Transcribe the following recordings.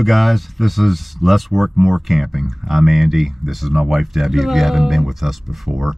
Hello guys, this is Less Work More Camping. I'm Andy. This is my wife Debbie Hello. if you haven't been with us before.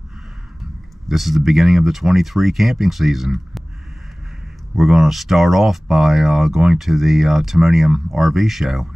This is the beginning of the 23 camping season. We're going to start off by uh, going to the uh, Timonium RV show.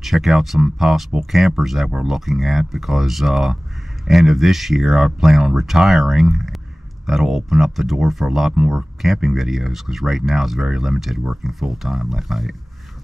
Check out some possible campers that we're looking at because uh, end of this year I plan on retiring. That'll open up the door for a lot more camping videos because right now it's very limited working full time like I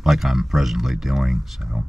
like I'm presently doing. So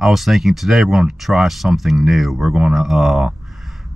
I was thinking today we're going to try something new. We're going to uh,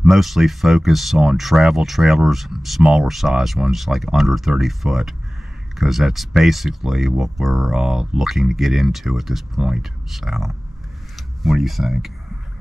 mostly focus on travel trailers, smaller size ones like under 30 foot, because that's basically what we're uh, looking to get into at this point. So what do you think?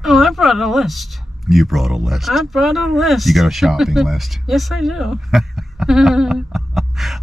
Oh, I brought a list. You brought a list. I brought a list. You got a shopping list. yes, I do.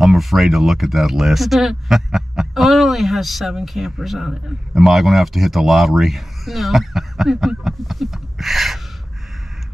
I'm afraid to look at that list. oh, it only has seven campers on it. Am I going to have to hit the lottery? No.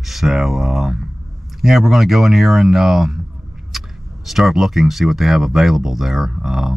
So, uh, yeah, we're going to go in here and uh, start looking, see what they have available there. Uh,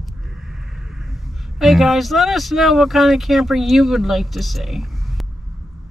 hey guys, let us know what kind of camper you would like to see.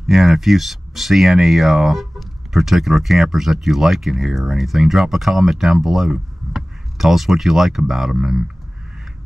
Yeah, and if you see any uh, particular campers that you like in here or anything, drop a comment down below. Tell us what you like about them, and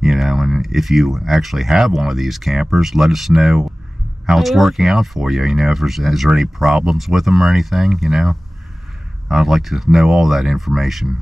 you know, and if you actually have one of these campers, let us know how it's working out for you. You know, if there's is there any problems with them or anything. You know, I'd like to know all that information.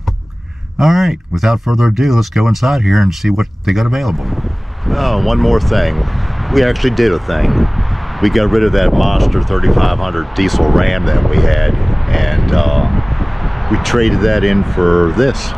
All right, without further ado, let's go inside here and see what they got available. Oh, one more thing. We actually did a thing. We got rid of that Monster 3500 diesel Ram that we had, and uh, we traded that in for this.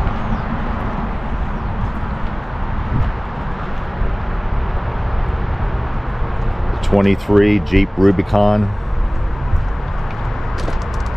The 23 Jeep Rubicon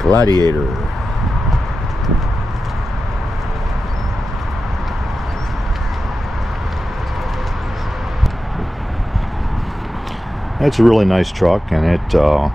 Gladiator. It's a really nice truck, and it uh,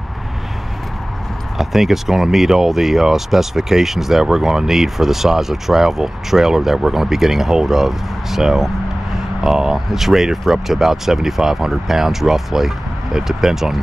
I think it's going to meet all the uh, specifications that we're going to need for the size of travel trailer that we're going to be getting a hold of. So uh, it's rated for up to about 7,500 pounds, roughly. It depends on.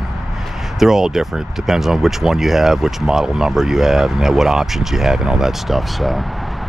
They're all different. It depends on which one you have, which model number you have, and what options you have, and all that stuff. So,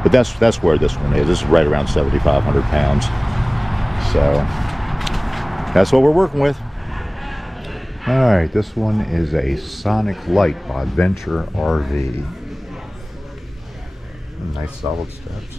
but that's that's where this one is. This is right around 7,500 pounds. So that's what we're working with. All right, this one is a Sonic Lite by Venture RV. Nice solid steps.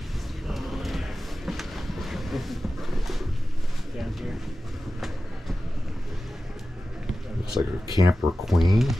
Looks like a camper queen.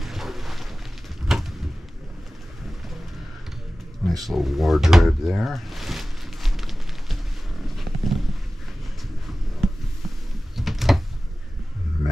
Nice little wardrobe there.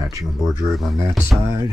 Matching wardrobe on that side.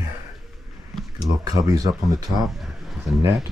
Little cubbies up on the top with a net.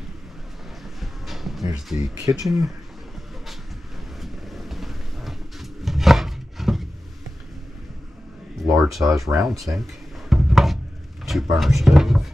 There's the kitchen. Large size round sink. Two burner stove.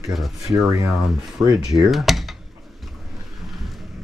Got a Furrion fridge here.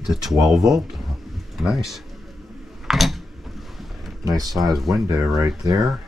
It's a 12 volt. Nice. Nice size window right there.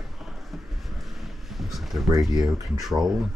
Looks like the radio control.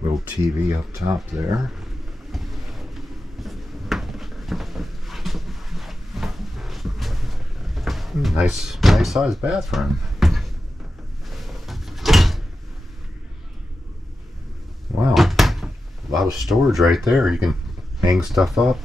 Little TV up top there. Hmm, Nice, nice size bathroom. Wow, a lot of storage right there. You can hang stuff up.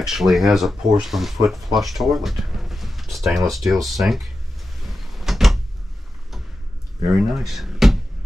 Actually has a porcelain foot flush toilet. Stainless steel sink. Very nice.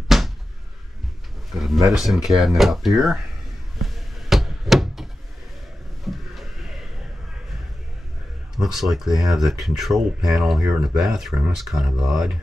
Got a medicine cabinet up here. Looks like they have the control panel here in the bathroom. That's kind of odd.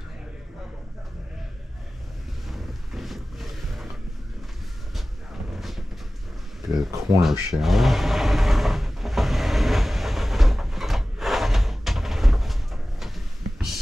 Got a corner shower.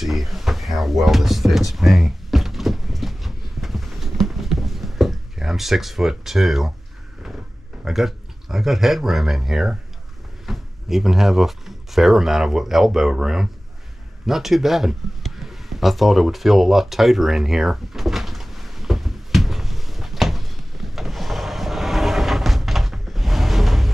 See how well this fits me. Okay, I'm six foot two. I got I got headroom in here. even have a fair amount of elbow room. Not too bad. I thought it would feel a lot tighter in here.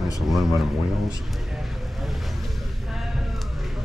Nice aluminum wheels.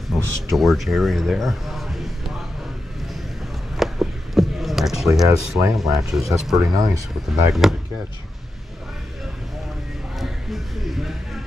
Little storage area there. Slam latches. That's pretty nice with the magnetic catch.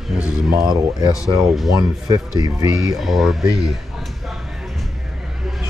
This is model SL150 VRB.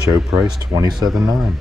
Show price 27.9.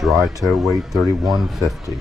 Dry tow weight 3150.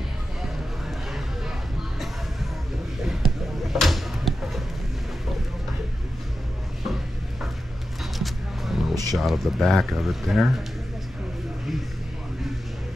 A little shot of the back of it there.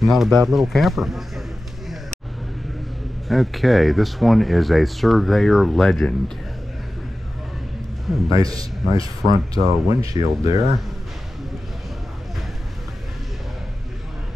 Not a bad little camper. Okay, this one is a Surveyor Legend. Nice, nice front uh, windshield there.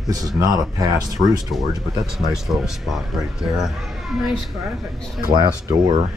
This is not a pass-through storage, but that's a nice little spot right there. Nice graphics. too. Glass door,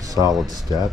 solid step.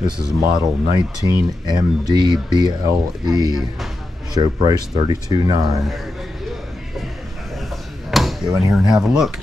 This is model 19 MD BLE. E. Show price 32.9. Go in here and have a look.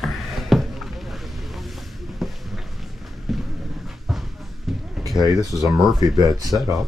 Okay, this is a Murphy bed setup,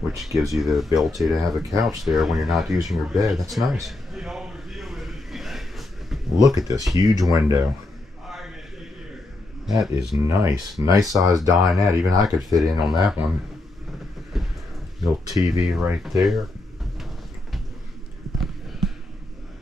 which gives you the ability to have a couch there when you're not using your bed. That's nice. Look at this huge window. That is nice. Nice sized dinette. Even I could fit in on that one. Little TV right there.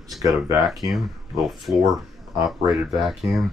It's got a vacuum, little floor operated vacuum.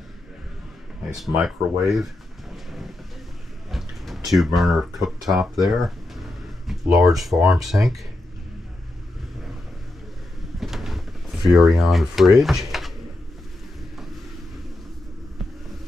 Nice microwave. Two burner cooktop there. Large farm sink. Furrion fridge.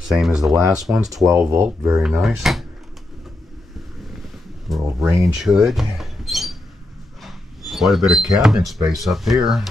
Same as the last ones, 12 volt, very nice. Little range hood. Quite a bit of cabinet space up here.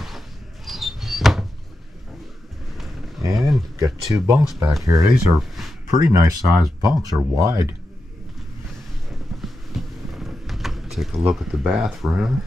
And got two bunks back here. These are pretty nice sized bunks, are wide. Take a look at the bathroom.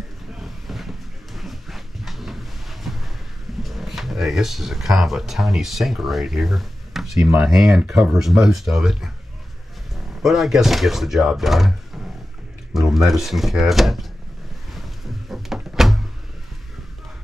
Okay, this is a kind of a tiny sink right here. See, my hand covers most of it. But I guess it gets the job done. Little medicine cabinet.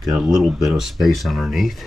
Got a little bit of space underneath.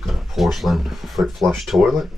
Got a porcelain foot flush toilet.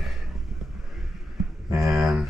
And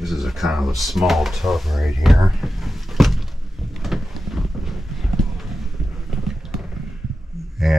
this is a kind of a small tub right here.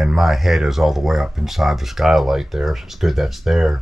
And my head is all the way up inside the skylight there. It's good that's there.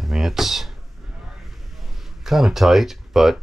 I mean, it's kind of tight, but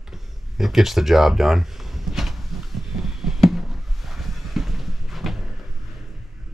it gets the job done.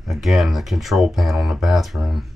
Again, the control panel in the bathroom.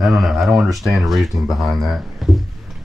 I don't know. I don't understand the reasoning behind that.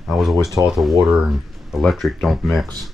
I was always taught the water and electric don't mix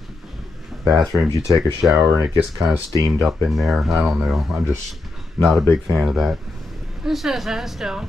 bathrooms you take a shower and it gets kind of steamed up in there. I don't know. I'm just not a big fan of that. This has Azdel.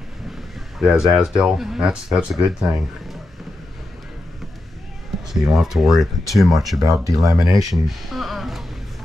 it has Azdel? Mm-hmm. That's that's a good thing. So you don't have to worry too much about delamination. Uh-uh.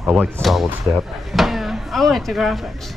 i like the solid step. Yeah, I like the graphics.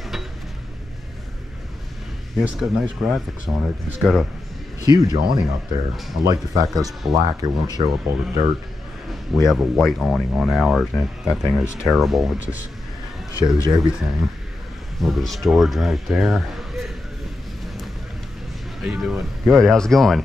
yeah, it's got nice graphics on it. It's got a huge awning up there. I like the fact that it's black. It won't show up all the dirt we have a white awning on ours and that thing is terrible it just shows everything a little bit of storage right there How you doing? good how's it going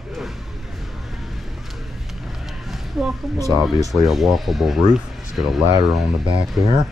Walkable. It's obviously a walkable roof. It's got a ladder on the back there.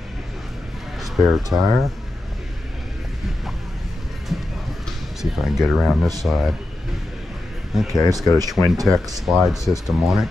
Spare tire. See if I can get around this side. Okay, it's got a Schwintek slide system on it.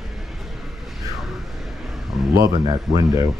I'm loving that window.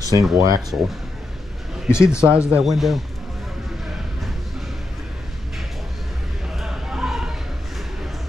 Single axle. You see the size of that window?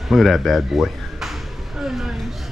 Look at that bad boy. Oh, nice.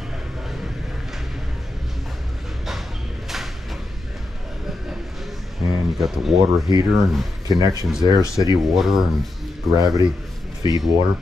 And you got the water heater and connections there, city water and gravity feed water,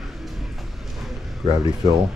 gravity fill.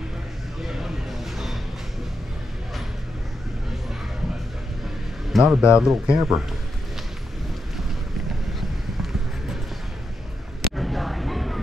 Not a bad little camper.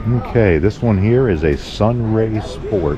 Okay, this one here is a Sunray Sport,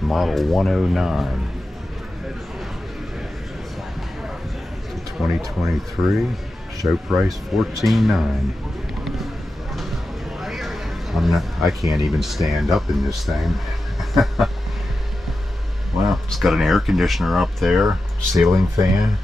model 109. 2023, show price 14.9. I'm not, I can't even stand up in this thing. well, it's got an air conditioner up there, ceiling fan.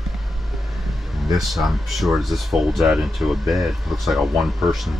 This, I'm sure, this folds out into a bed. Looks like a one-person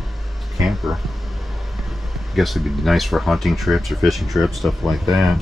camper. I guess it'd be nice for hunting trips or fishing trips, stuff like that.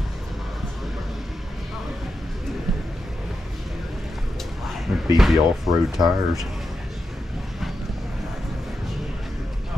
BB off-road tires.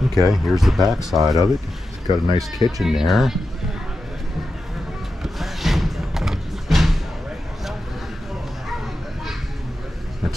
Okay, here's the back side of it. It's got a nice kitchen there.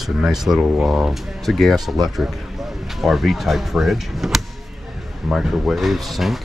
It's a nice little, uh, it's a gas electric RV type fridge. Microwave, sink.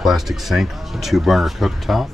Plastic sink, two burner cooktop.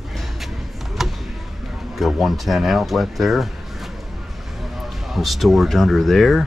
Got 110 outlet there. Little storage under there.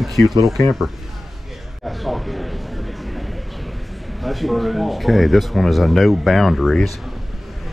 A cute little camper. Okay, this one is a no boundaries.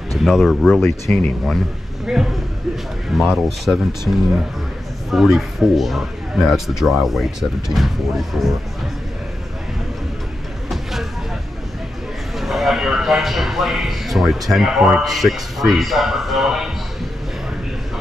It's another really teeny one. Model 1744. No, that's the dry weight 1744. Have your attention, please. It's only 10.6 feet. The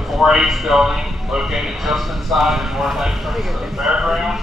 4H building, located just inside the north entrance of the fairgrounds.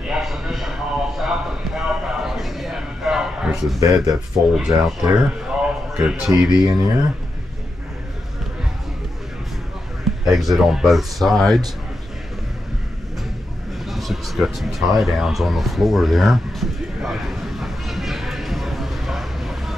The exhibition hall south of the cow palace and the cow There's a bed that folds out there. Got a TV in here. Exit on both sides. It's got some tie downs on the floor there.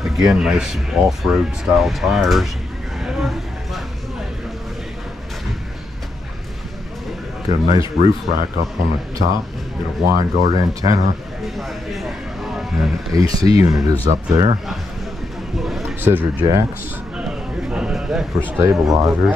Again, nice off-road style tires. Got a nice roof rack up on the top. Got a Winegard antenna. And an AC unit is up there. Scissor jacks for stabilizers.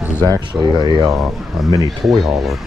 This is actually a, uh, a mini toy hauler.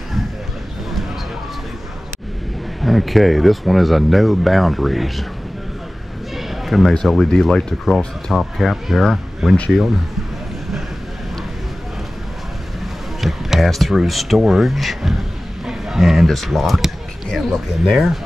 Okay, this one is a no boundaries. Got a nice LED light across the top cap there, windshield. Pass through storage and it's locked. Can't look in there.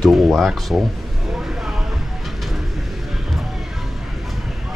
Dual axle.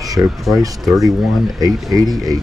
Show price 31,888.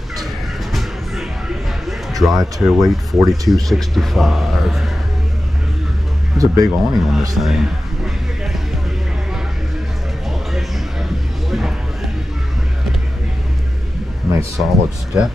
Dry tow weight 4265. There's a big awning on this thing. Nice solid step.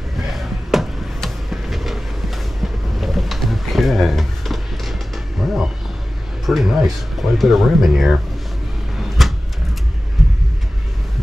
Okay. Pretty nice. Quite a bit of room in here.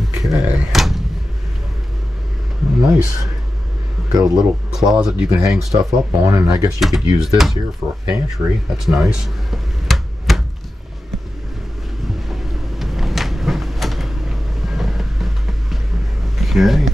Okay. Nice. Got a little closet you can hang stuff up on, and I guess you could use this here for a pantry. That's nice. Okay.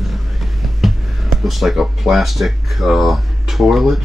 Looks like a plastic uh, toilet.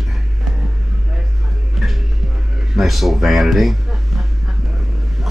Nice little vanity.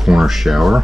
Corner shower.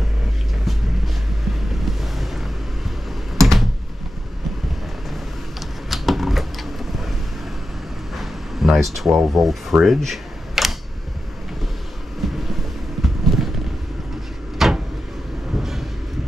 Nice 12 volt fridge.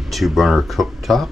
Two burner cooktop.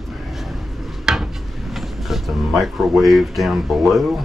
Got the microwave down below.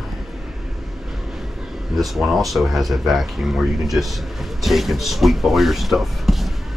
And this one also has a vacuum where you can just take and sweep all your stuff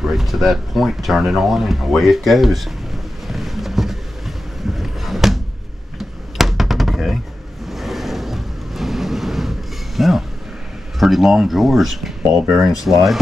right to that point, turn it on, and away it goes. Okay. Now, pretty long drawers, ball bearing slides.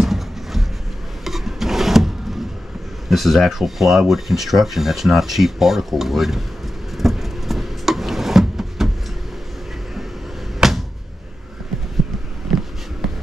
This is actual plywood construction. That's not cheap particle wood.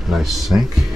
Nice sink.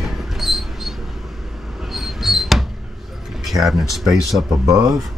Cabinet space up above.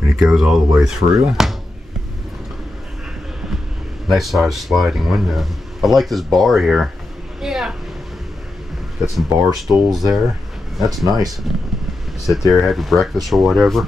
And it goes all the way through. Nice size sliding window. I like this bar here. Yeah. Got some bar stools there. That's nice. Sit there, have your breakfast or whatever.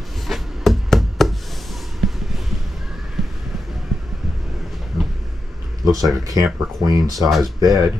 Looks like a camper queen size bed.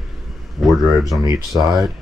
Wardrobes on each side.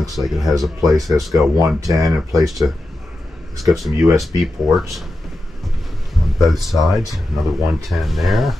Looks like it has a place that's got 110 and a place to. It's got some USB ports on both sides. Another 110 there.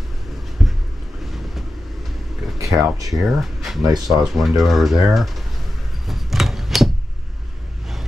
Got a couch here. Nice size window over there.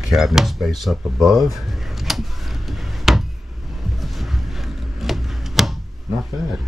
Cabinet space up above. Not bad.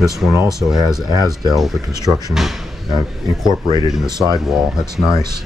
This one also has Azdel, the construction uh, incorporated in the sidewall. That's nice.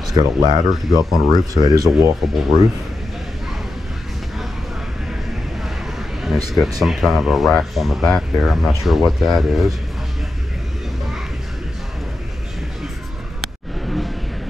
It's got a ladder to go up on the roof, so it is a walkable roof. And it's got some kind of a rack on the back there. I'm not sure what that is.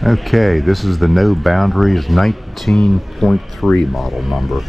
Okay, this is the No Boundaries 19.3 model number.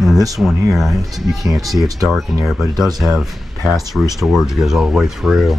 And this one here, you can't see, it's dark in there, but it does have pass-through storage. It goes all the way through.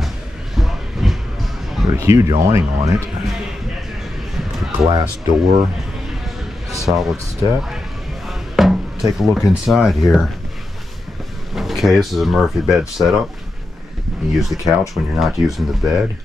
Got a huge awning on it. A glass door, solid step. Take a look inside here. Okay, this is a Murphy bed setup. You use the couch when you're not using the bed.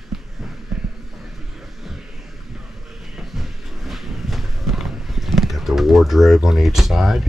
Got the wardrobe on each side.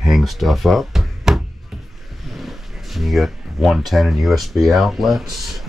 Hang stuff up. You got 110 and USB outlets.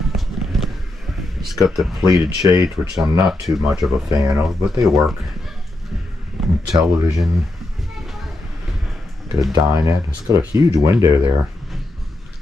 It's got the pleated shades, which I'm not too much of a fan of, but they work. Television. Got a dinette. It's got a huge window there.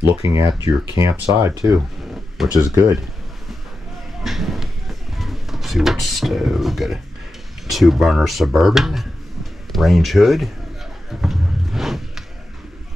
Looking at your campsite too, which is good. see what stove. Uh, got a two burner Suburban. Range hood.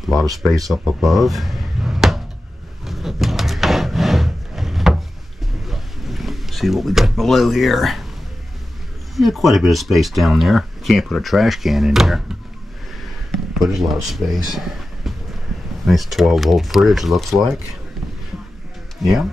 A lot of space up above. See what we got below here. Yeah, quite a bit of space down there. Can't put a trash can in there. But there's a lot of space. Nice 12 volt fridge looks like. Yeah.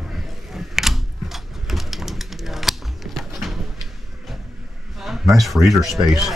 Nice freezer space.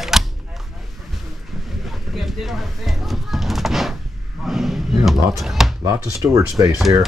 Yeah, lots, lots of storage space here.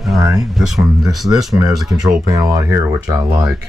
All right, this one, this this one has a control panel out here, which I like.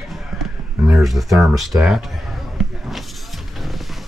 And there's the thermostat.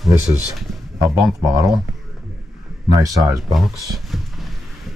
This is a bunk model, nice size bunks.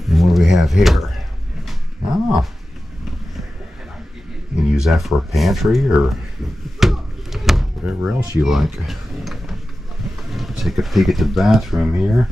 And what do we have here? Ah, you can use that for a pantry or whatever else you like. Take a peek at the bathroom here.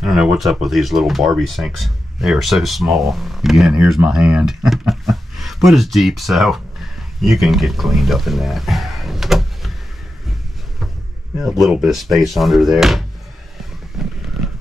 I don't know what's up with these little Barbie sinks. They are so small. Again, here's my hand. but it's deep, so you can get cleaned up in that. A little bit of space under there.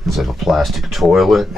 It's like a plastic toilet.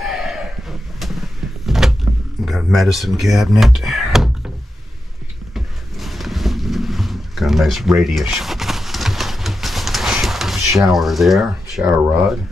Got a medicine cabinet. Got a nice radius shower there, shower rod.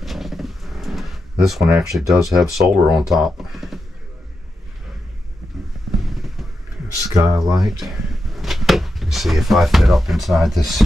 This one actually does have solar on top. Skylight. Let's see if I fit up inside this.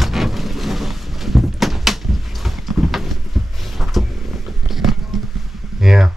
Yeah.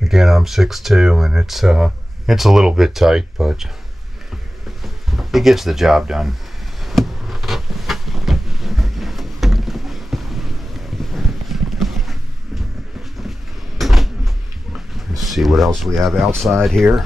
Again, I'm 6'2", and it's uh, it's a little bit tight, but it gets the job done. Let's see what else we have outside here.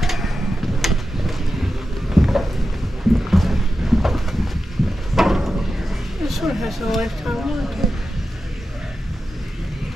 This one has a lifetime warranty.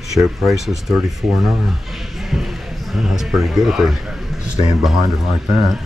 Show price is thirty-four nine. That's pretty good if they stand behind it like that.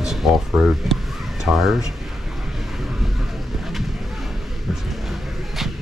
It's off-road tires.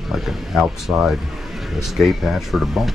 Like an outside escape hatch for the bunk.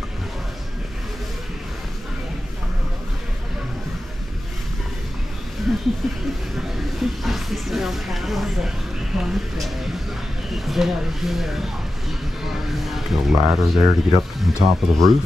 Got a ladder there to get up on top of the roof.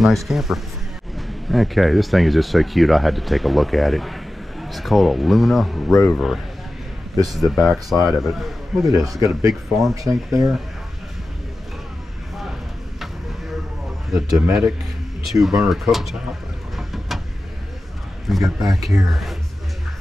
Nice camper. Okay, this thing is just so cute. I had to take a look at it. It's called a Luna Rover. This is the back side of it. Look at this. It's got a big farm sink there. The Dometic two burner cooktop. We got back here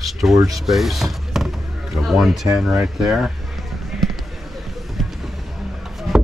storage space. Got a 110 right there. A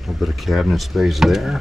little bit of cabinet space there.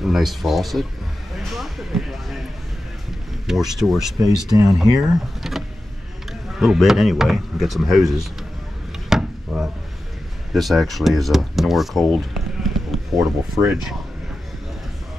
A nice faucet. More storage space down here. A little bit anyway. Got some hoses. But this actually is a Norcold portable fridge.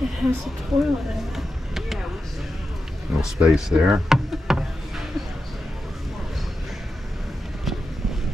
It has a toilet in it. Little space there.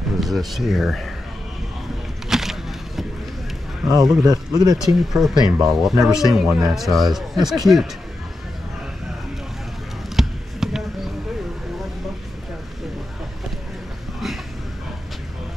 What is this here? Oh, look at that! Look at that teeny propane bottle. I've never seen one that size. That's cute.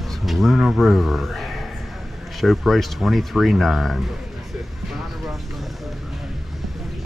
So Luna Rover. Show price twenty three nine.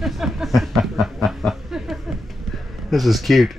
This is cute.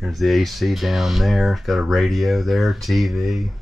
There's the AC down there. It's got a radio there, TV.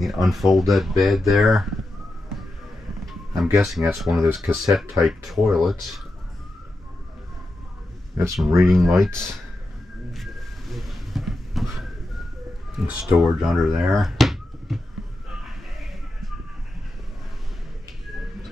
You unfold that bed there. I'm guessing that's one of those cassette type toilets. Got some reading lights. And storage under there.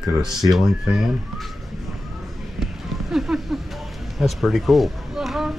Got a ceiling fan. That's pretty cool. Uh-huh.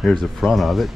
Here's the front of it.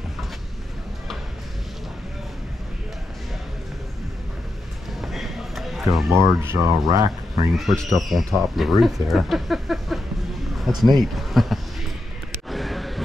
Got a large uh, rack where you can put stuff on top of the roof there. That's neat.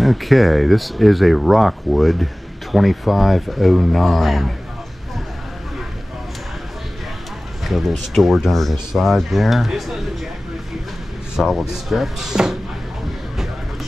okay, this is a Rockwood 2509. Got a little storage under the side there. Solid steps.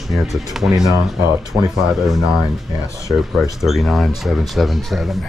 Yeah, it's a 29, uh, 2509 S. Show price 39777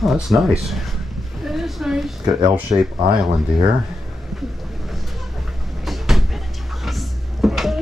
Oh, that's nice. It is nice. Got L-shaped island here.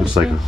Looks like a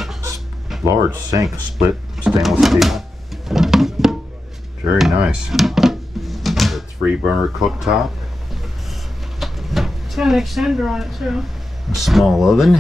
large sink, split stainless steel. Very nice. A three burner cooktop, It's got an extender on it too. a small oven.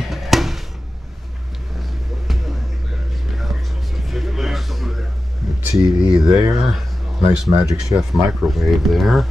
TV there. Nice Magic Chef microwave there.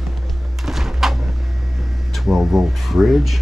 12 volt fridge.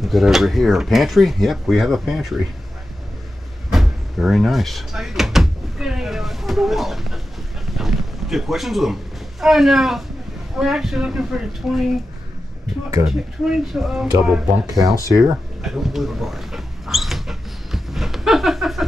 Look at over here. Pantry? Yep, we have a pantry. Very nice. Good, how you doing? Do you have questions with them? Oh no, we're actually looking for the 20, tw- Got a oh Double bunkhouse here. I don't believe I brought it.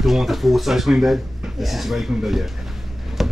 the one with the full size queen bed? This is the right queen bed yet.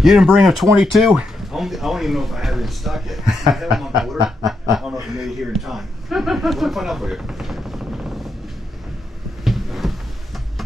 You didn't bring a 22? I don't, I don't even know if I have it in stock yet. I have them on order. I don't know if I made it here in time. Let me find out for you.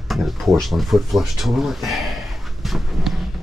Got a porcelain foot flush toilet.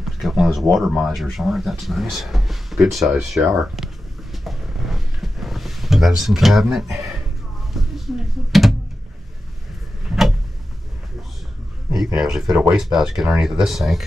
It's got one of those water misers on it. That's nice. Good sized shower medicine cabinet. You can actually fit a wastebasket underneath of this sink.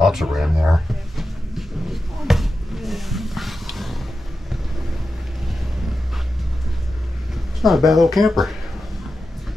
Lots of room there. It's not a bad little camper.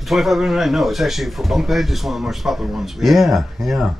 2509, no, it's actually for bunk beds, it's one of the most popular ones. We yeah, have. yeah.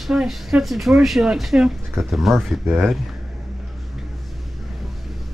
It is nice. It's got the drawers you like too. It's got the Murphy bed.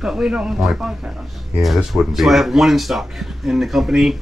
But we don't want Why- the bunkhouse. Yeah, this wouldn't be. So I have one in stock in the company,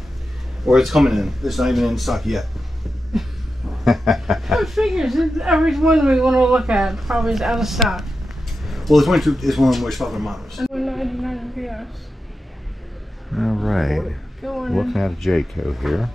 or it's coming in. It's not even in stock yet. It figures. Every one we want to look at probably is out of stock. Well, it's one, two, it's one of the most popular models. And we're 99 PS. All right. Go on Looking in. at a Jayco here.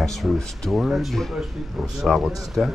Pass through storage. Little solid step.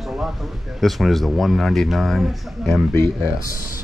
This one is the 199 MBS.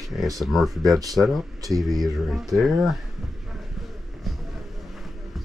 Okay, it's the Murphy bed setup. TV is right there.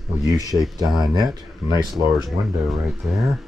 A U-shaped dinette. Nice large window right there.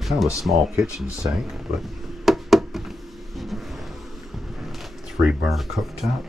Kind of a small kitchen sink, but three burner cooktop.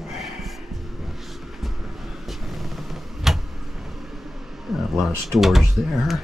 A lot of storage there.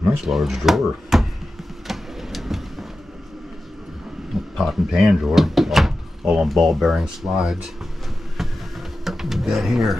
Nice large drawer. pot and pan drawer, all, all on ball bearing slides. That here,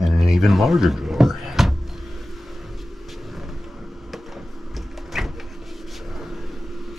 and an even larger drawer.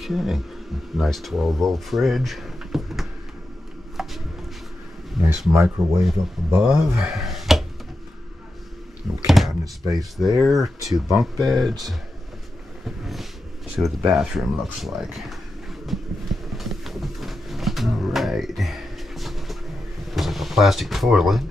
Okay, nice 12 volt fridge. Nice microwave up above. No cabinet space there. Two bunk beds. See what the bathroom looks like. All right. Looks like a plastic toilet.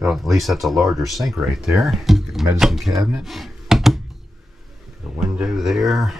Got, at least that's a larger sink right there. Medicine cabinet. A window there.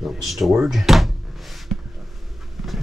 Little storage.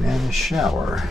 And a shower.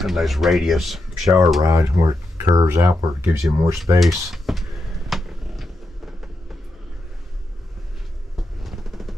A nice radius shower rod where it curves outward, gives you more space.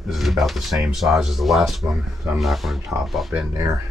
This is about the same size as the last one, so I'm not going to hop up in there.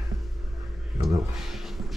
A little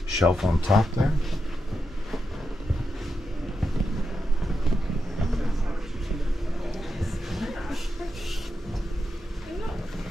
shelf on top there.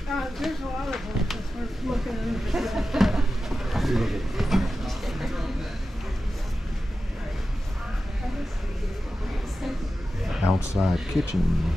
Uh, there's a lot of them. That's worth looking at. Outside kitchen.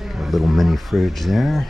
Got a little mini fridge there.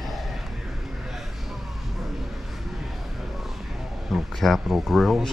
Little grills.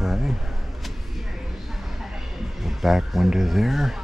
Okay. The back window there.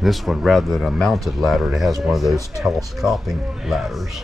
This one, rather than a mounted ladder, it has one of those telescoping ladders.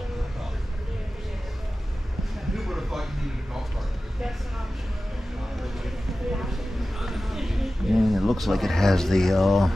And it looks like it has the uh,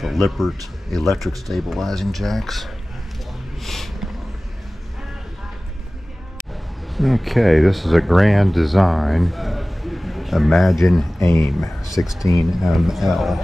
the Lippert electric stabilizing jacks. Okay, this is a grand design. Imagine AIM 16 ML.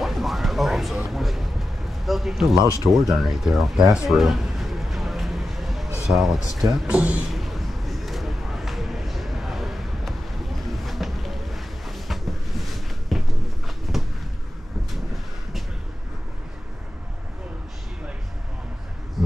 There's a lot of storage underneath there. bathroom. Solid steps.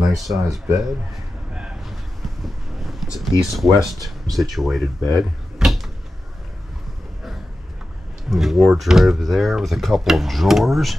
Nice sized bed. It's an east-west situated bed. A wardrobe there with a couple of drawers.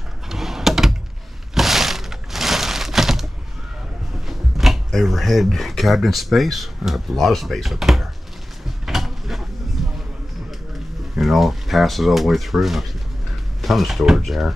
Overhead cabinet space. There's a lot of space up there. And all passes all the way through. Ton of storage there.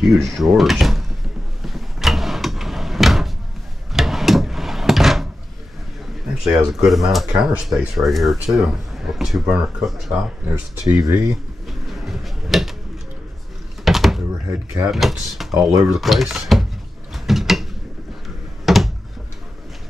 Huge drawers. Actually has a good amount of counter space right here too. A two burner cooktop. There's the TV. Overhead cabinets all over the place.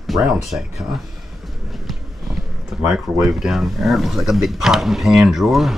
Round sink, huh? The microwave down there looks like a big pot and pan drawer.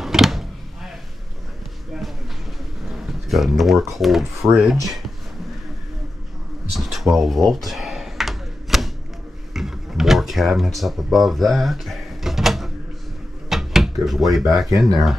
It's got a Norcold fridge. This is 12 volt. More cabinets up above that. Goes way back in there.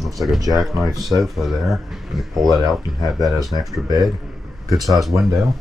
Looks like a jackknife sofa there. You pull that out and have that as an extra bed. Good sized window.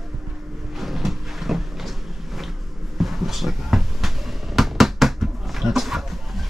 Looks like a, that's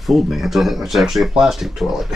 fooled me. That's, a, that's actually a plastic toilet.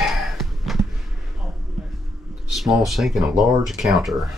Small sink and a large counter.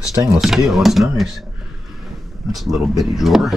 Stainless steel. That's nice. That's a little bitty drawer.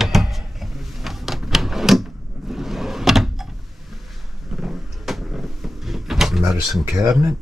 medicine cabinet.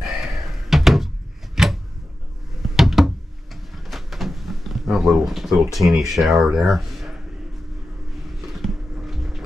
A little little teeny shower there.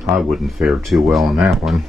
I wouldn't fare too well in that one.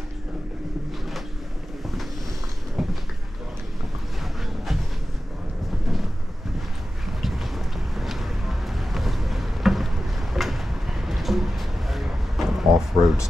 Off-road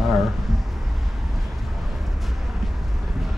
Got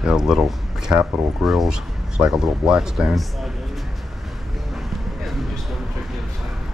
a little capital grills. It's like a little Blackstone.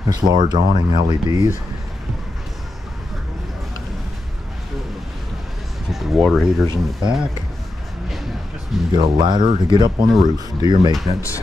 This large awning LEDs. Get the water heaters in the back. You get a ladder to get up on the roof and do your maintenance.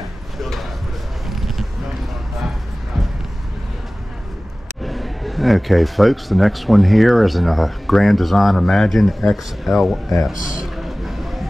Okay, folks, the next one here is in a Grand Design Imagine XLS.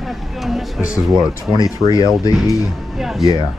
Have to go in this is what, a 23 LDE? Yes. Yeah.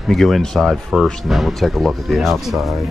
Let me go inside first and then we'll take a look at the outside.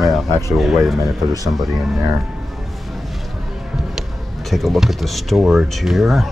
Well, actually, we'll wait a minute because there's somebody in there. Take a look at the storage here.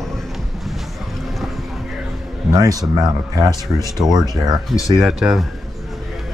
Nice amount of pass-through storage there. You see that, Deb?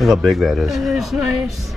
Look how big that is. It is nice.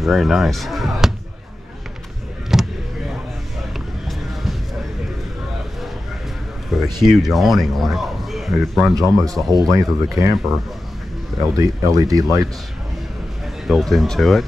Very nice. With a huge awning on it. It runs almost the whole length of the camper. LD, LED lights built into it.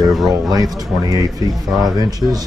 The overall length, 28 feet 5 inches.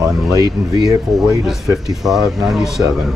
Unladen vehicle weight is 55.97.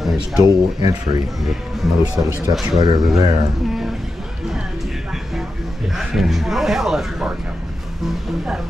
And it's dual entry. Another set of steps right over there.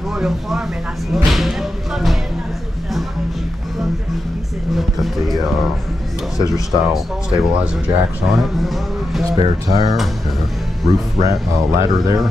Royal Farm and I said, Got the uh, scissor style stabilizing jacks on it. Spare tire, roof rat, uh, ladder there.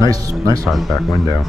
Nice, nice sized back window.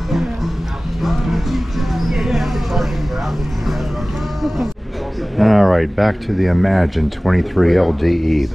All right, back to the Imagine 23 LDE.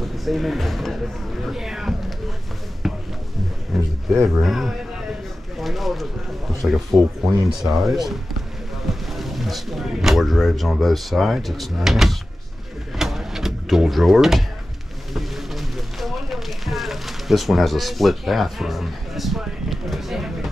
With the same engine. Yeah. Here's the bedroom. Looks like a full queen size. Nice Wardrobes on both sides. It's nice. Dual drawers. The window we have This one has a split bathroom.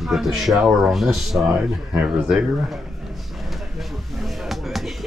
You got the shower on this side, over there.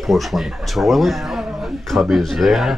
Porcelain toilet. Cubby is there.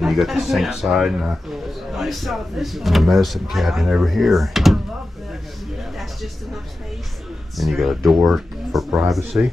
And you got the sink side and a, You saw this and a medicine cabinet over here. I love this. that's just enough space. And you got a door for privacy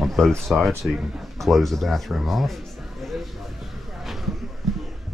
on both sides so you can close the bathroom off.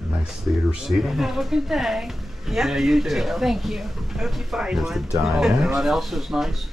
Nice theater seating. Have a good day. Yeah, you too. Thank you. Hope you find There's the one. Oh, you know what else is nice?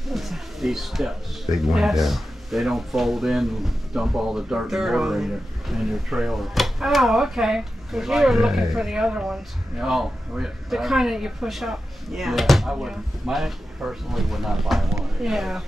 These steps. Big window. Yes. They don't fold in and dump all the dirt and water in your, in your trailer. Oh, okay. Because you were looking for the other ones. No, oh, we, oh, The I- kind that you push up. Yeah. yeah, I would, mine personally would not buy one. Yeah.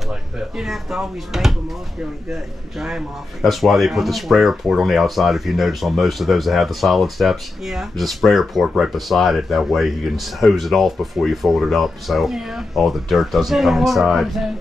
I like that. You'd have to always wipe them off really good, dry them off. That's why they put the sprayer port on the outside. If you notice on most of those that have the solid steps, Yeah. there's a sprayer port right beside it. That way you can hose it off before you fold it up, so Yeah. all the dirt doesn't Then come water inside. in.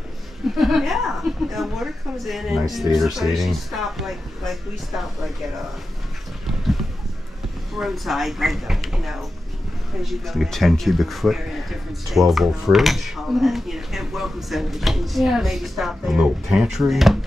Yeah, the water comes in and Nice theater seating. You stop like like we stop like at a roadside, like uh, you know, you. Like a 10 cubic foot, there in different states 12 volt fridge. all that, you know, and welcome center. You can Yes. Maybe stop A little pantry. and,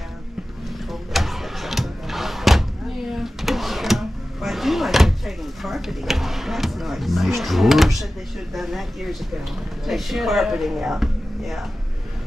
hold those steps up. Yeah. Yeah. I do like they're carpeting. That's nice. Nice drawers. Said they should have done that years ago. Take the carpeting out. Yeah.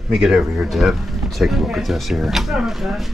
Let me get over here, Deb. Take a look at this here. Sorry about that.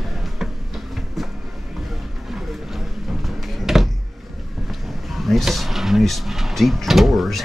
Nice, nice deep drawers.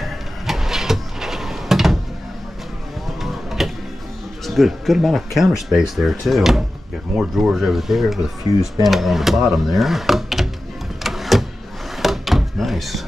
It's a good, good amount of counter space there too. Got more drawers over there with a fuse panel on the bottom there. Nice.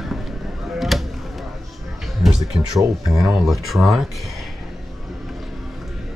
There's the control panel, electronic.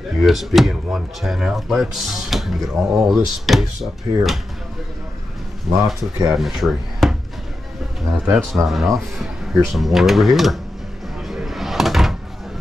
USB and 110 outlets. You get all this space up here. Lots of cabinetry. Now, if that's not enough, here's some more over here.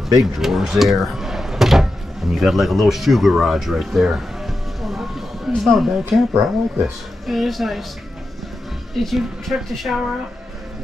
Big drawers there. And you got like a little shoe garage right there. It's not a bad camper. I like this. It is nice. Did you check the shower out?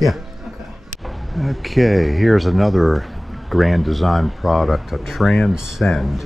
Yeah. Okay. Okay, here's another Grand Design product, a Transcend.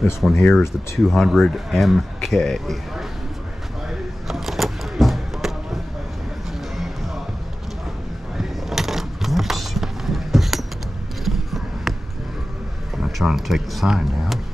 This one here is the 200 MK. Trying to take the sign down.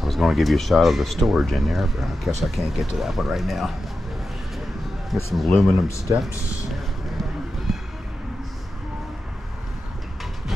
I was going to give you a shot of the storage in there, but I guess I can't get to that one right now. Got some aluminum steps.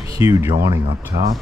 huge awning up top.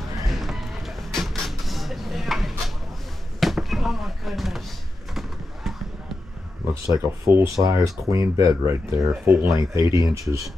Looks like a full-size queen bed right there, full length, 80 inches.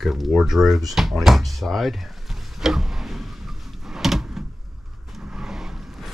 Got wardrobes on each side.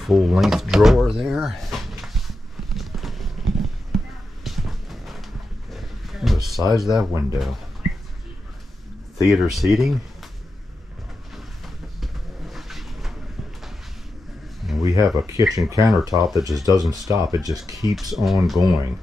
Full length drawer there. The size of that window. Theater seating. And we have a kitchen countertop that just doesn't stop. It just keeps on going.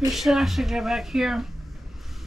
You should actually go back here.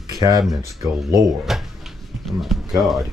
Cabinets galore. Oh my god.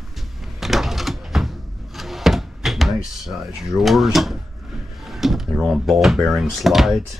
Nice size drawers. They're on ball bearing slides.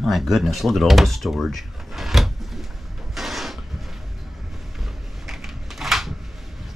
My goodness, look at all the storage.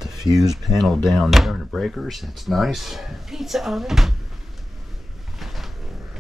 The fuse panel down there and the breakers. That's nice. Pizza oven.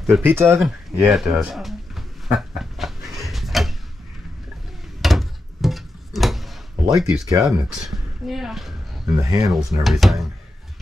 The pizza oven? Yeah, it does. Pizza oven. I like these cabinets Yeah. and the handles and everything.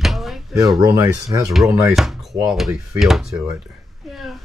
I like this. Yeah, real nice. It has a real nice quality feel to it, Yeah.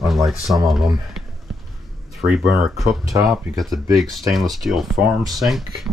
unlike some of them. Three burner cooktop. You got the big stainless steel farm sink.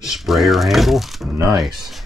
Sprayer handle. Nice.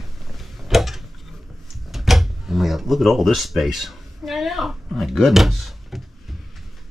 And we got- look at all this space. I know. My goodness.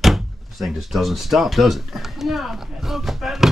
This thing just doesn't stop, does it? No, it looks better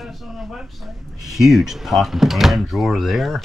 than it does on the website. Huge pot and pan drawer there.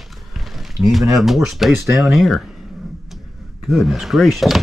And you even have more space down here. Goodness gracious.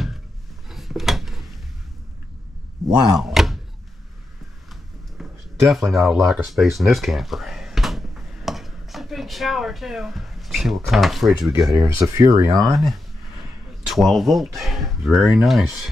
Wow. Definitely not a lack of space in this camper. It's a big shower too. Let's see what kind of fridge we got here. It's a Furrion. 12 volt. Very nice.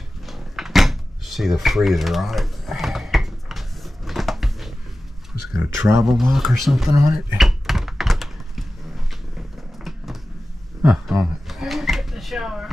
See the freezer on it. It's got a travel lock or something on it. Huh, on it. Let me get the shower.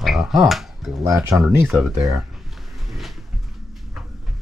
Uh-huh. Got a latch underneath of it there.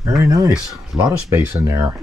Very nice. A lot of space in there.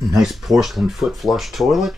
Nice porcelain foot flush toilet.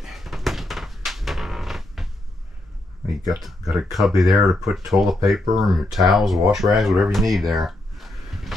You got got a cubby there to put toilet paper and your towels, wash rags, whatever you need there.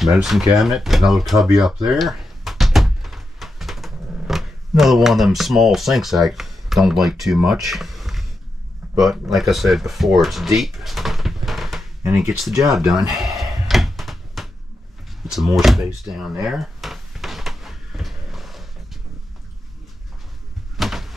Medicine cabinet, another cubby up there. Another one of them small sinks I don't like too much. But like I said before, it's deep and it gets the job done. Get some more space down there.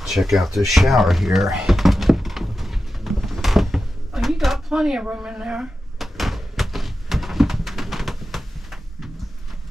Check out this shower here. Plenty of room in there.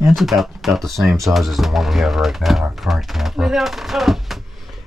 And it's about about the same size as the one we have right now, our current camper. Without the tub.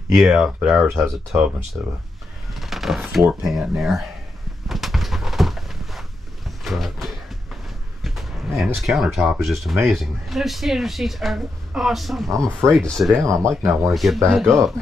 Yeah, but ours has a tub instead of a, a floor pan there. But man, this countertop is just amazing. Those theater seats are awesome. I'm afraid to sit down. I might not want to get back up.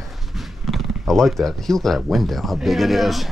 I like that. Look at that window, how big it Yeah. is.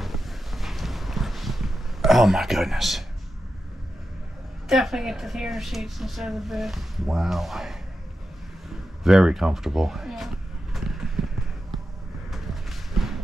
Oh my goodness. Definitely get the theater seats instead of the booth. Wow. Very comfortable. Yeah.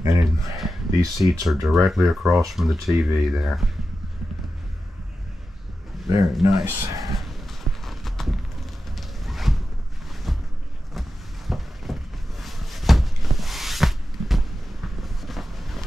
And it, these seats are directly across from the TV there. Very nice.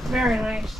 Very nice.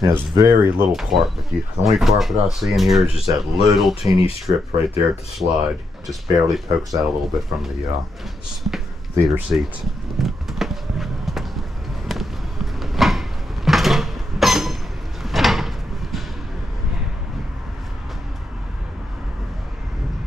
It has very little carpet. The only carpet I see in here is just that little teeny strip right there at the slide. Just barely pokes out a little bit from the uh, theater seats.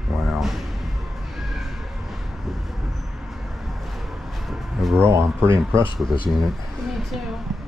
Wow. Overall, I'm pretty impressed with this unit. Me too.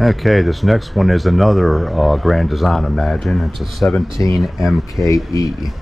Okay, this next one is another uh, Grand Design Imagine. It's a 17 MKE.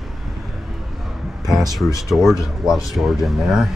Pass-through storage, a lot of storage in there.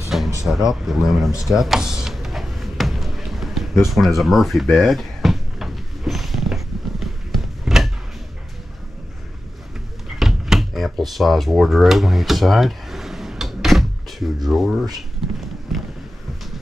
Same setup, the aluminum steps. This one is a Murphy bed. Ample size wardrobe on each side. Two drawers.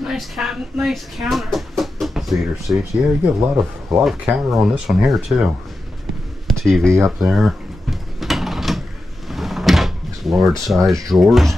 Nice nice counter. Theater seats. Yeah, you get a lot of a lot of counter on this one here too. TV up there. These large size drawers.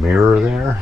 Mirror there.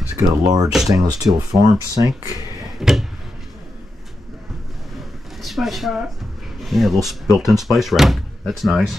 It's got a large stainless steel farm sink. Spice shop. Yeah, a little built-in spice rack. That's nice.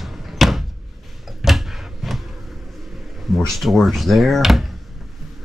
More storage there.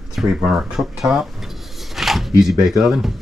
Three burner cooktop. Easy bake oven,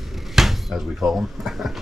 as we call them.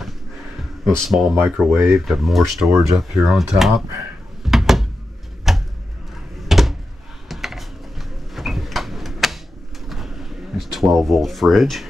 a small microwave. Got more storage up here on top. There's 12 volt fridge.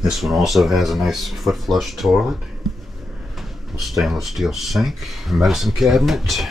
This one also has a nice foot flush toilet. Stainless steel sink, medicine cabinet.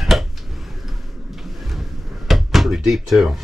Pretty deep too.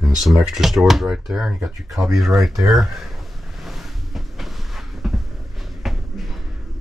And some extra storage right there. You got your cubbies right there.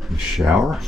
The shower.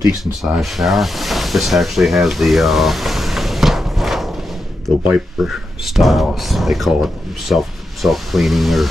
Decent sized shower. This actually has the uh, the wiper style. They call it self self cleaning or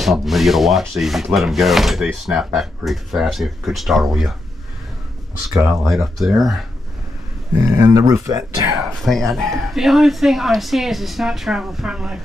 something. You gotta watch these. You let them go, they, they snap back pretty fast. It could startle you. Skylight up there, and the roof vent fan. The only thing I see is it's not travel friendly.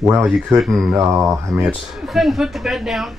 Well, you couldn't. Uh, I mean, it's You couldn't put the bed down.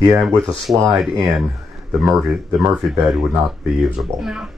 yeah, with a slide in, the Murphy the Murphy bed would not be usable. No.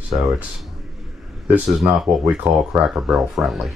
So it's this is not what we call Cracker Barrel friendly.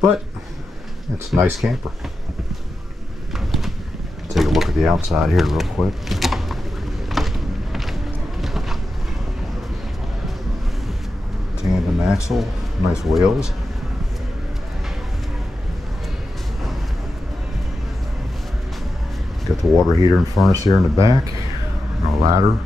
But it's a nice camper. Take a look at the outside here real quick. Tandem axle, nice wheels. Got the water heater and furnace here in the back, and a ladder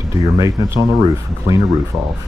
to do your maintenance on the roof and clean the roof off.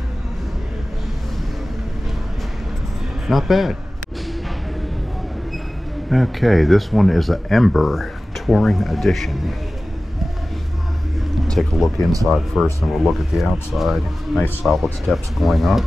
Not bad. Okay, this one is a Ember Touring Edition. take a look inside first and we'll look at the outside. Nice solid steps going up.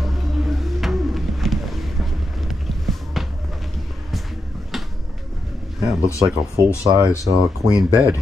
Yeah, it looks like a full-size uh, queen bed.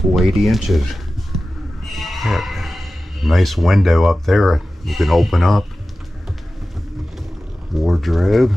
Full 80 inches. Yeah. Nice window up there you can open up. Wardrobe.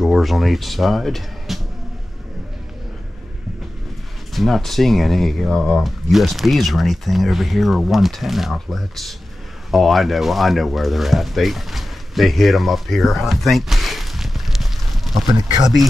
Drawers on each side. I'm not seeing any uh, USBs or anything over here or 110 outlets. Oh, I know, I know where they're at. They they hid them up here, I think. Up in a cubby.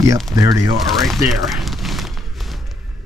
Yep, there they are, right there.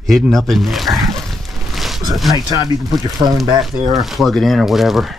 Hidden up in there. So at nighttime you can put your phone back there, plug it in or whatever.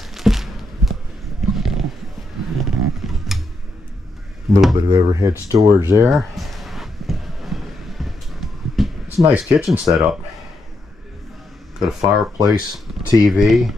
A little bit of overhead storage there. It's a nice kitchen setup. Got a fireplace, TV,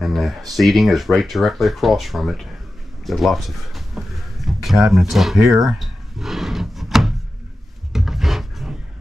and the seating is right directly across from it. Got lots of cabinets up here.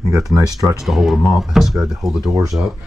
You got the nice stretch to hold them up. It's good to hold the doors up.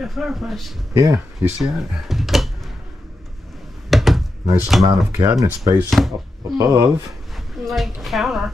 A fireplace. Yeah, you see that? Nice amount of cabinet space up above. Like counter.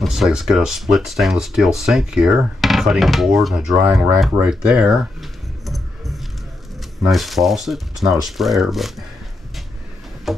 Looks like it's got a split stainless steel sink here. Cutting board and a drying rack right there. Nice faucet. It's not a sprayer, but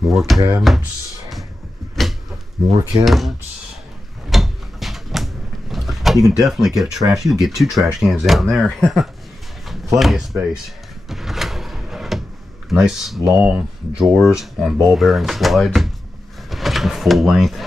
more cabinets. More cabinets. You can definitely get a trash. You can get two trash cans down there. Plenty of space. Nice long drawers on ball bearing slides. Full length.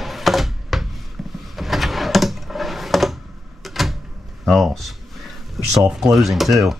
Oh, soft closing too.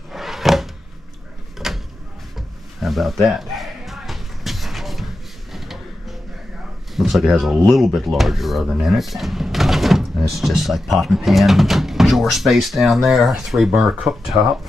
How about that? Looks like it has a little bit larger oven in it. And it's just like pot and pan drawer space down there. Three burner cooktop.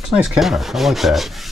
It's a nice counter. I like that.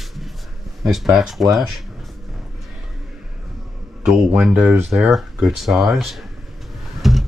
Nice backsplash. Dual windows there. Good size.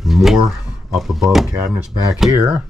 More up above cabinets back here.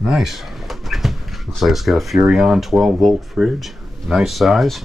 Nice. Looks like it's got a Furrion 12 volt fridge. Nice size.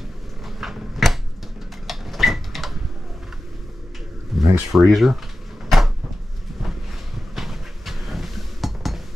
Nice freezer.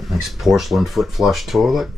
Nice porcelain foot flush toilet.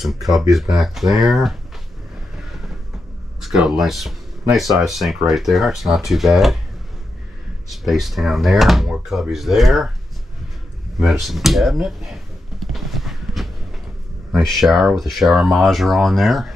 Some cubbies back there. It's got a nice, nice size sink right there. It's not too bad. Space down there. More cubbies there. Medicine cabinet. Nice shower with a shower masher on there.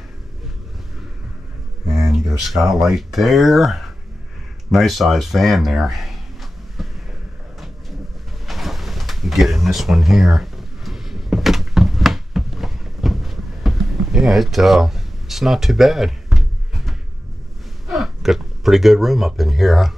And you got a skylight there. Nice size fan there. You get in this one here. Yeah, it uh, it's not too bad. Got pretty good room up in here. Huh?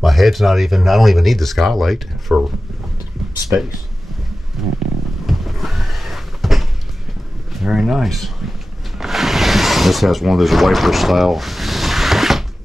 My head's not even. I don't even need the skylight for space. Very nice. This has one of those wiper style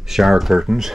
shower curtains.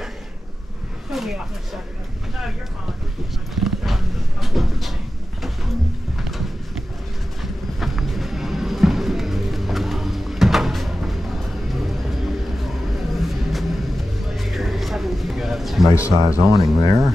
Nice size awning there.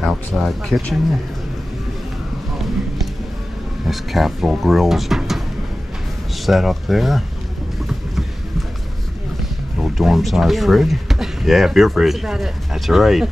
Outside kitchen. Nice Capital Grills set up there. Little dorm size fridge. Yeah, beer fridge. That's. That's right.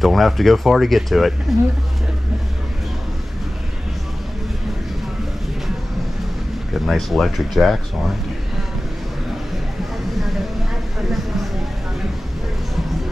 Don't have to go far to get to it. Got nice electric jacks on it.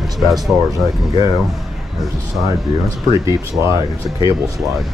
That's about as far as I can go. There's a side view. It's a pretty deep slide. It's a cable slide.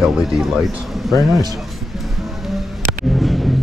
LED lights. Very nice.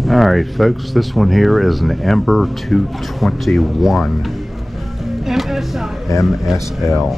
All right, folks. This one here is an Ember 221 MSI. MSL.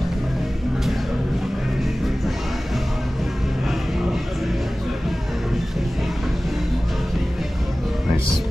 Nice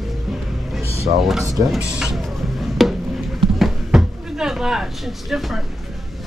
solid steps. It's different.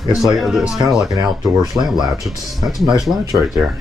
It's like it's kind of like an outdoor slam latch. It's that's a nice latch right there.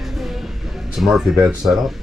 It's a Murphy bed setup.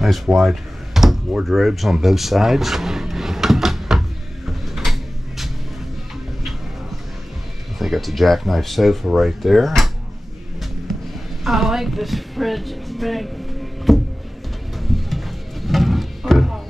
Nice wide wardrobes on both sides. I think that's a jackknife sofa right there. I like this fridge, it's big.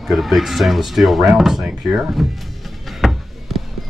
Got, a big stainless steel round sink here.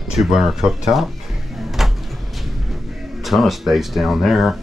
Two burner cooktop. Ton of space down there.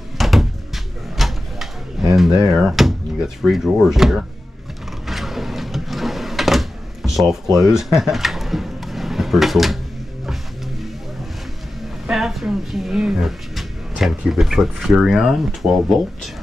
And there. You got three drawers here. Soft close. Pretty cool. Bathroom to use. 10 cubic foot Furrion, 12 volt.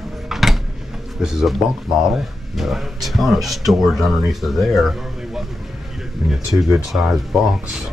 This is a bunk model. A ton of storage underneath of there. And got two good sized bunks.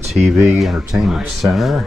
TV, entertainment center.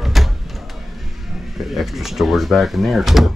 Got extra storage back in there too.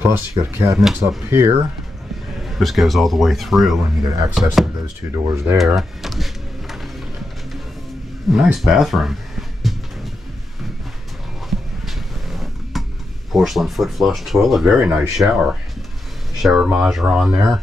Plus you got cabinets up here. This goes all the way through and you got access to those two doors there. Nice bathroom. porcelain foot flush toilet. Very nice shower. Shower miser on there.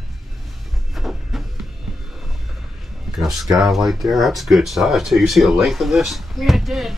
Got a skylight there. That's good size too. You see the length of this? Yeah, it did.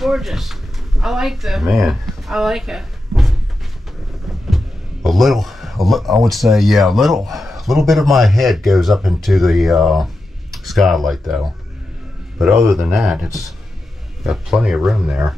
Gorgeous. I like the, Man, I like it. a little. A li- I would say, yeah, a little. A little bit of my head goes up into the uh, skylight though. But other than that, it's got plenty of room there.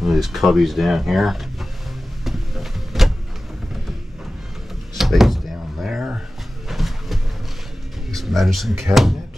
Look at these cubbies down here. Space down there. This medicine cabinet.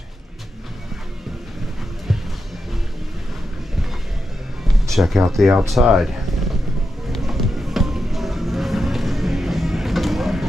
Check out the outside.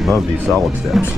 Love these solid steps.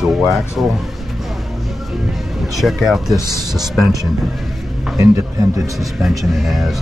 Dual axle. Check out this suspension independent suspension it has.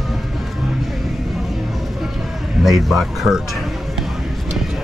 Made by Kurt.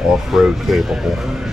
Off-road capable.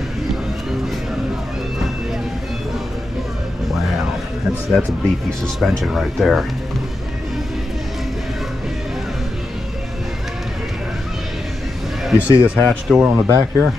That's that's a beefy suspension right there. You see this hatch door on the back here?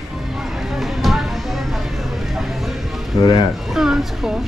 Look at that. Oh, that's cool.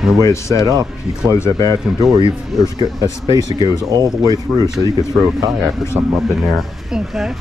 And the way it's set up, you close that bathroom door, you've, there's a space that goes all the way through so you could throw a kayak or something up in there. Okay.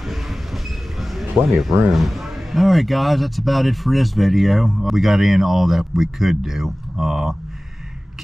Plenty of room. All right, guys, that's about it for this video. We got in all that we could do.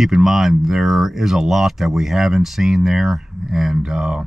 Keep in mind, there is a lot that we haven't seen there. And uh,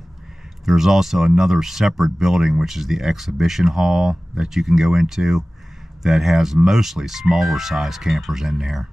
there's also another separate building, which is the exhibition hall that you can go into that has mostly smaller size campers in there.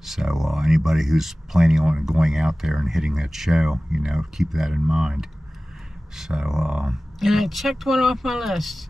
So uh, anybody who's planning on going out there and hitting that show, you know, keep that in mind. So uh, And I checked one off my list.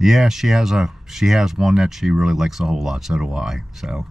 yeah, she has a she has one that she really likes a whole lot. So do I. So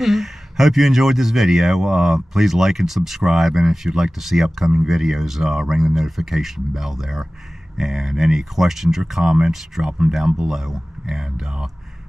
hope you enjoyed this video. Uh, please like and subscribe, and if you'd like to see upcoming videos, uh, ring the notification bell there. And any questions or comments, drop them down below. And uh,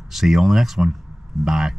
see you on the next one. Bye.